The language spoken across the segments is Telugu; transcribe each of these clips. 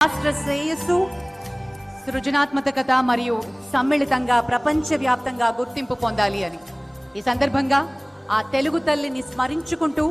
రాష్ట్ర శ్రేయస్సు సృజనాత్మకత మరియు సమ్మిళితంగా ప్రపంచవ్యాప్తంగా గుర్తింపు పొందాలి అని. ఈ సందర్భంగా ఆ తెలుగు తల్లిని స్మరించుకుంటూ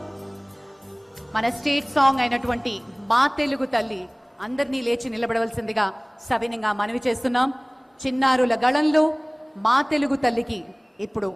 మన స్టేట్ సాంగ్ అయినటువంటి మా తెలుగు తల్లి అందరినీ లేచి నిలబడవలసిందిగా సవినంగా మనవి చేస్తున్నాం. చిన్నారుల గళంలో మా తెలుగు తల్లికి ఇప్పుడు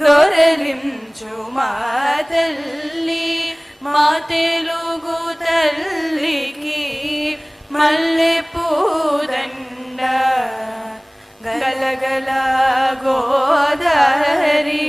దొరలించు మా తల్లి మా తెలుగు తల్లికి మల్లె పూదండ. గలగల గోదావరి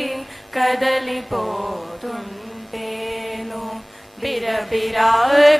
కదలిపోతుంటేను. బిరబిరా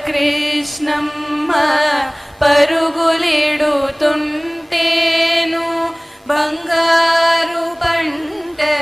కృష్ణమ్మ పరుగులిడుతుంటేను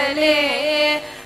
മുതലേ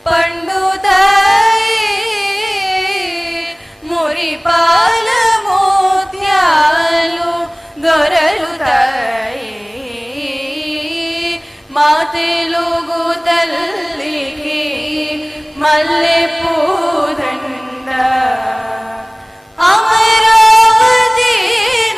പണ്ടുതൈ മുറിപാല മോത്യാലു ದೊರಲುತ್ತೈ ಮಾ ತೆಲುಗು ತಲ್ಲಿಗೆ मल्ले ಪೂದಂಡ ಅಮರಾವತಿ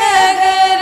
नगर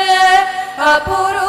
ಅಪೂರ್ವ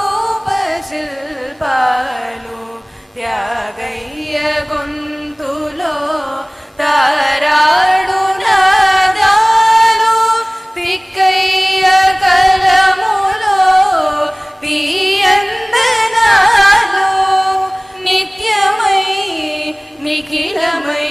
నిఖిలమై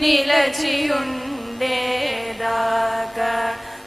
నిలచియుండేదాకా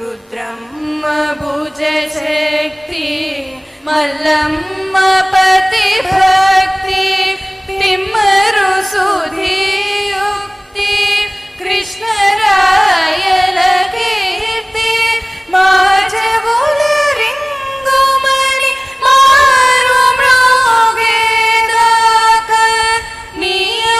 రుద్రమ్మ భుజ శక్తి మల్లమ్మ పతి భక్తి తిమ్మరు సుధియుక్తి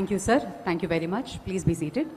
Thank you, sir. Thank you very much. Please be seated.